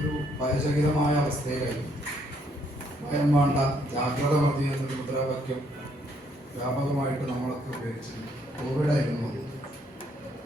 ഒരു ഭയചകിതമായ അവസ്ഥയിലായി. ഭയം വേണ്ട ജാഗ്രത മതി എന്നൊരു മുദ്രാവാക്യം വ്യാപകമായിട്ട് നമ്മളൊക്കെ ഉപയോഗിച്ചിട്ടുണ്ട് കോവിഡായിരുന്നു അത്.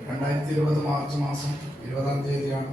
രണ്ടായിരത്തി ഇരുപത് മാർച്ച് മാസം ഇരുപതാം തീയതിയാണ്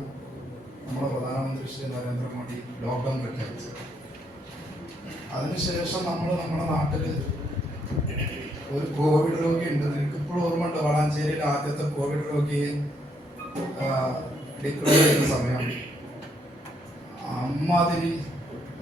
നമ്മുടെ പ്രധാനമന്ത്രി ശ്രീ നരേന്ദ്രമോദി ലോക്ക്ഡൗൺ പ്രഖ്യാപിച്ചത് അതിനുശേഷം നമ്മൾ നമ്മുടെ നാട്ടിൽ ഒരു കോവിഡ് രോഗി ഉണ്ട്. എനിക്ക് ഇപ്പോഴും ഓർമ്മയുണ്ട് വളാഞ്ചേരിയിൽ ആദ്യത്തെ കോവിഡ് രോഗിയെ ഡിക്ലെയർ ചെയ്ത സമയം അമ്മാതിരി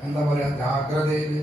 എന്താ പറയുക ജാഗ്രതയിൽ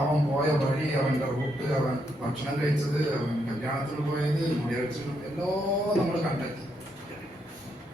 അവൻ പോയ വഴി അവന്റെ റൂട്ട് അവൻ ഭക്ഷണം കഴിച്ചത് അവൻ കല്യാണത്തിന് പോയത് മുടി കഴിച്ചത് എല്ലാം നമ്മൾ കണ്ടെത്തി.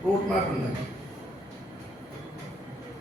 റൂട്ട് മാപ്പ് ഉണ്ടാക്കി.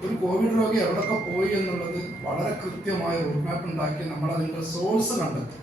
ഒരു കോവിഡ് രോഗി എവിടെയൊക്കെ പോയി എന്നുള്ളത് വളരെ കൃത്യമായ റൂട്ട് മാപ്പ് ഉണ്ടാക്കി നമ്മൾ അതിന്റെ സോഴ്സ് കണ്ടെത്തി.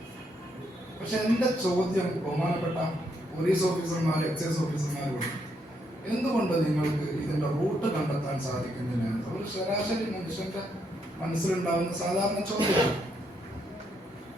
പക്ഷെ എന്റെ ചോദ്യം ബഹുമാനപ്പെട്ട പോലീസ് ഓഫീസർമാർ എക്സൈസ് ഓഫീസർമാരോട് എന്തുകൊണ്ട് നിങ്ങൾക്ക് ഇതിന്റെ റൂട്ട് കണ്ടെത്താൻ സാധിക്കുന്നില്ല? ഒരു ശരാശരി മനുഷ്യന്റെ മനസ്സിലുണ്ടാവുന്ന സാധാരണ ചോദ്യമാണ്.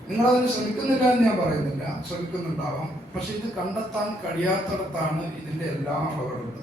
നിങ്ങൾ അതിന് ശ്രമിക്കുന്നില്ല എന്ന് ഞാൻ പറയുന്നില്ല. ശ്രമിക്കുന്നുണ്ടാവാം. പക്ഷെ ഇത് കണ്ടെത്താൻ കഴിയാത്തടത്താണ് ഇതിന്റെ എല്ലാ അപകടങ്ങളും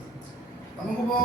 നമുക്കിപ്പോ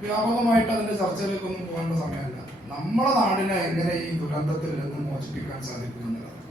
വ്യാപകമായിട്ട് അതിന്റെ ചർച്ചയിലേക്കൊന്നും പോകേണ്ട സമയമല്ല. നമ്മളെ നാടിനെ എങ്ങനെ ഈ ദുരന്തത്തിൽ നിന്ന് മോചിപ്പിക്കാൻ സാധിക്കുമെന്നുള്ളത്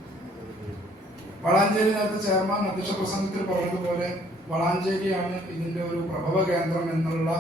വളാഞ്ചേരി നേരത്തെ ചെയർമാൻ അധ്യക്ഷ പ്രസംഗത്തിൽ പറഞ്ഞതുപോലെ വളാഞ്ചേരിയാണ് ഇതിന്റെ ഒരു പ്രഭവ കേന്ദ്രം എന്നുള്ള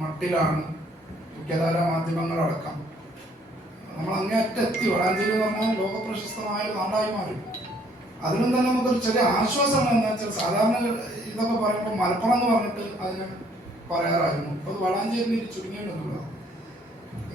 മട്ടിലാണ് മുഖ്യധാര മാധ്യമങ്ങളടക്കം നമ്മൾ അങ്ങേറ്റെത്തി വളാഞ്ചേരി എന്ന് പറഞ്ഞാൽ ലോക പ്രശസ്തമായ നാടായി മാറി അതിനും തന്നെ നമുക്കൊരു ചെറിയ ആശ്വാസം എന്താ വെച്ചാൽ സാധാരണ ഇതൊക്കെ പറയുമ്പോൾ മലപ്പുറം എന്ന് പറഞ്ഞിട്ട് അതിനെ പറയാറായിരുന്നു. അപ്പോൾ അത് വളാഞ്ചേരിയിൽ ചുരുങ്ങിയിട്ടുള്ളതാണ്.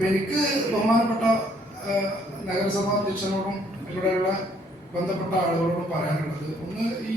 എനിക്ക് ബഹുമാനപ്പെട്ട നഗരസഭാ അധ്യക്ഷനോടും ഇവിടെയുള്ള ബന്ധപ്പെട്ട ആളുകളോടും പറയാനുള്ളത്. ഒന്ന് ഈ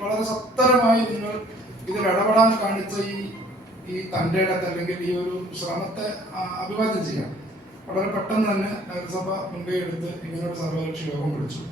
വളരെ സത്തരമായി നിങ്ങൾ ഇതിൽ ഇടപെടാൻ കാണിച്ച ഈ ഈ ഇടത്ത് അല്ലെങ്കിൽ ഈ ഒരു ശ്രമത്തെ അഭിവാദ്യം ചെയ്യാം വളരെ പെട്ടെന്ന് തന്നെ നഗരസഭ മുൻകൈ എടുത്ത് ഇങ്ങനൊരു സർവകക്ഷി യോഗം വിളിച്ചു.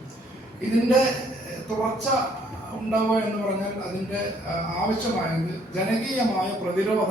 ഇതിന്റെ ഏഹ്, തുടർച്ച ഉണ്ടാവുക എന്ന് പറഞ്ഞാൽ അതിന്റെ ആ, ആവശ്യമായത് ജനകീയമായ പ്രതിരോധ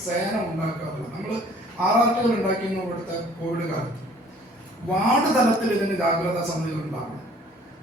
സേന ഉണ്ടാക്കുക നമ്മൾ ആർ ആർ ഇവിടുത്തെ കോവിഡ് കാലത്ത്. വാർഡ് തലത്തിൽ ഇതിന് ജാഗ്രതാ സമിതികൾ ഉണ്ടാകും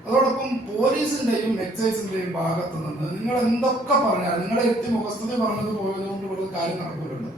അതോടൊപ്പം പോലീസിന്റെയും എക്സൈസിന്റെയും ഭാഗത്ത് നിന്ന് നിങ്ങൾ എന്തൊക്കെ പറഞ്ഞാൽ നിങ്ങളെ എത്തി മുഖസ്ഥിതി പറഞ്ഞത് പോയതുകൊണ്ട് ഇവിടെ കാര്യം നടക്കുന്നുണ്ട്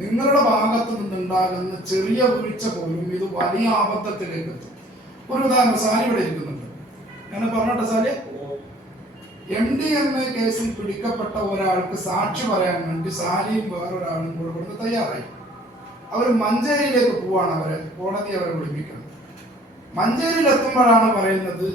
നിങ്ങളുടെ ഭാഗത്ത് നിന്നുണ്ടാകുന്ന ചെറിയ വീഴ്ച പോലും ഇത് വലിയ ആപത്തത്തിലേക്ക് എത്തും. ഒരു ഉദാഹരണം സാലി ഇവിടെ ഇരിക്കുന്നുണ്ട്. ഞാൻ പറഞ്ഞോട്ടെ Sali M D M A കേസിൽ പിടിക്കപ്പെട്ട ഒരാൾക്ക് സാക്ഷി പറയാൻ വേണ്ടി സാലിയും വേറൊരാളും കൂടെ കൊടുത്ത് തയ്യാറായി. അവർ മഞ്ചേരിയിലേക്ക് പോവാണ് അവരെ കോടതി അവരെ വിളിപ്പിക്കുന്നത്. മഞ്ചേരിയിൽ എത്തുമ്പോഴാണ് പറയുന്നത്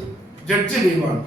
ജഡ്ജ് ലീവാണ്.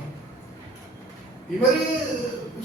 ഇവർ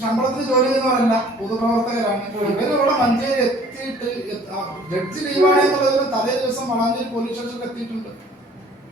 ശമ്പളത്തിന് ജോലി ചെയ്യുന്നവരല്ല പൊതുപ്രവർത്തകരാണ്. ഇവർ ഇവിടെ മഞ്ചേരി എത്തിയിട്ട് ജഡ്ജ് ലീവാണ് എന്നുള്ളതിന് തലേ ദിവസം വളാഞ്ചേരി പോലീസ് സ്റ്റേഷനിൽ എത്തിയിട്ടുണ്ട്.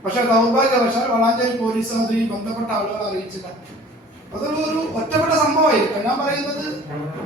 പക്ഷെ ദൗർഭാഗ്യവശാൽ വളാഞ്ചേരി പോലീസ് അത് ഈ ബന്ധപ്പെട്ട ആളുകളെ അറിയിച്ചില്ല. അതൊരു ഒറ്റപ്പെട്ട സംഭവമായിരിക്കും. ഞാൻ പറയുന്നത്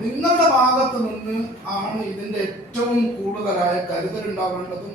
നിങ്ങളുടെ ഭാഗത്ത് നിന്ന് ആണ് ഇതിന്റെ ഏറ്റവും കൂടുതലായ കരുതൽ ഉണ്ടാവേണ്ടതും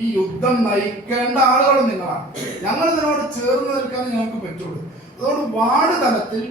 ഈ യുദ്ധം നയിക്കേണ്ട ആളുകളും നിങ്ങളാണ്. ഞങ്ങൾ ഇതിനോട് ചേർന്ന് നിൽക്കാനേ ഞങ്ങൾക്ക് പറ്റുള്ളൂ. അതുകൊണ്ട് വാർഡ് തലത്തിൽ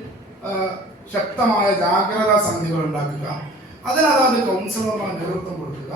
ശക്തമായ ജാഗ്രതാ സമിതികൾ ഉണ്ടാക്കുക. അതിനതാത് കൗൺസിലർമാർ നേതൃത്വം കൊടുക്കുക.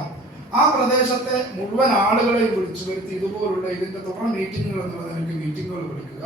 ആ പ്രദേശത്തെ മുഴുവൻ ആളുകളെയും വിളിച്ചു വരുത്തി ഇതുപോലുള്ള ഇതിന്റെ തുടർ മീറ്റിങ്ങുകൾ എന്നുള്ള നിലയ്ക്ക് മീറ്റിങ്ങുകൾ വിളിക്കുക.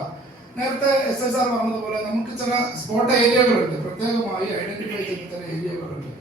നേരത്തെ എസ് എസ് ആർ പറഞ്ഞതുപോലെ നമുക്ക് ചില സ്പോട്ട് ഏരിയകളുണ്ട് പ്രത്യേകമായി ഐഡന്റിഫൈ ചെയ്ത ചില ഏരിയകളുണ്ട്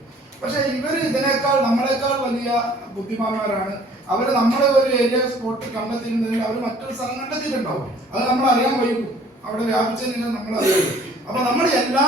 പക്ഷെ ഇവർ ഇതിനേക്കാൾ നമ്മളെക്കാൾ വലിയ ബുദ്ധിമാന്മാരാണ്. അവർ നമ്മളെ ഒരു ഏരിയ സ്പോട്ട് കണ്ടെത്തിയിരുന്നതിൽ അവർ മറ്റൊരു സ്ഥലം കണ്ടെത്തിയിട്ടുണ്ടാവും. അത് നമ്മൾ അറിയാൻ വൈകും. അവിടെ വ്യാപിച്ചതിന് നമ്മൾ അറിയാം അപ്പൊ നമ്മൾ എല്ലാ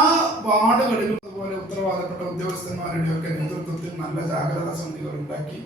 വാർഡുകളിലും അതുപോലെ ഉത്തരവാദപ്പെട്ട ഉദ്യോഗസ്ഥന്മാരുടെ ഒക്കെ നേതൃത്വത്തിൽ നല്ല ജാഗ്രതാ സമിതികൾ ഉണ്ടാക്കി.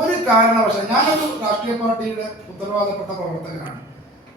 ഒരു കാരണവശാൽ ഞാനൊരു രാഷ്ട്രീയ പാർട്ടിയുടെ ഉത്തരവാദപ്പെട്ട പ്രവർത്തകനാണ്.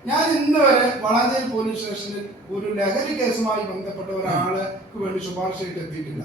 ഞാൻ ഇന്ന് വരെ വളാഞ്ചേരി പോലീസ് സ്റ്റേഷനിൽ ഒരു ലഹരി കേസുമായി ബന്ധപ്പെട്ട ഒരാൾക്ക് വേണ്ടി ശുപാർശ ചെയ്ത് എത്തിയിട്ടില്ല.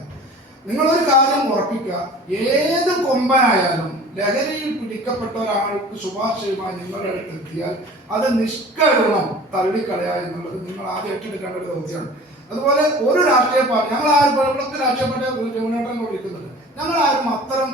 നിങ്ങളൊരു കാര്യം ഉറപ്പിക്കുക. ഏത് കൊമ്പനായാലും ലഹരിയിൽ പിടിക്കപ്പെട്ട ഒരാൾക്ക് ശുപാർശയുമായി നിങ്ങളുടെ അടുത്ത് എത്തിയാൽ അത് നിഷ്കരണം തള്ളിക്കളയുക എന്നുള്ളത് നിങ്ങൾ ആദ്യം ഏറ്റെടുക്കേണ്ട ഒരു ദൗത്യമാണ് അതുപോലെ ഒരു രാഷ്ട്രീയ പാർട്ടി ഞങ്ങൾ ആരും ഇവിടുത്തെ രാഷ്ട്രീയ പാർട്ടി രമണേട്ടൻ വിളിക്കുന്നുണ്ട് ഞങ്ങൾ ആരും അത്തരം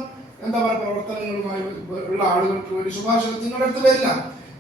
എന്താ പറയുക പ്രവർത്തനങ്ങളുമായി ഉള്ള ആളുകൾക്ക് വേണ്ടി ശുപാർശ നിങ്ങളുടെ അടുത്ത് വരില്ല.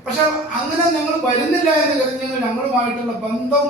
പക്ഷെ അങ്ങനെ ഞങ്ങൾ വരുന്നില്ല എന്ന് കരുതിയെങ്കിൽ ഞങ്ങളുമായിട്ടുള്ള ബന്ധം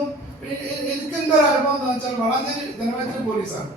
എനിക്ക് എന്താ ഒരു അനുഭവം എന്ന് വെച്ചാൽ വളാഞ്ചേരി ജനമൈത്രി പോലീസാണ്.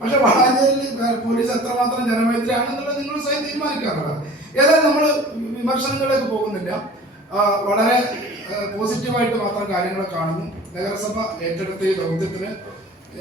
പക്ഷെ വളാഞ്ചേരി പോലീസ് എത്രമാത്രം ജനമൈത്രി ആണെന്നുള്ളത് നിങ്ങൾ സ്വയം തീരുമാനിക്കാറുള്ളത് ഏതായാലും നമ്മൾ വിമർശനങ്ങളിലേക്ക് പോകുന്നില്ല. വളരെ പോസിറ്റീവായിട്ട് മാത്രം കാര്യങ്ങൾ കാണുന്നു. നഗരസഭ ഏറ്റെടുത്ത ഈ ദൗത്യത്തിന്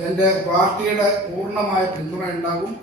എന്റെ പാർട്ടിയുടെ പൂർണമായ പിന്തുണ ഉണ്ടാകും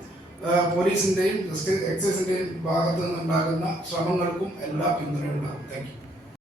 ജസ്റ്റിസ് എക്സൈസിന്റെയും ഭാഗത്തു നിന്നുണ്ടാകുന്ന ശ്രമങ്ങൾക്കും എല്ലാ പിന്തുണയും ഉണ്ടാകും താങ്ക് യു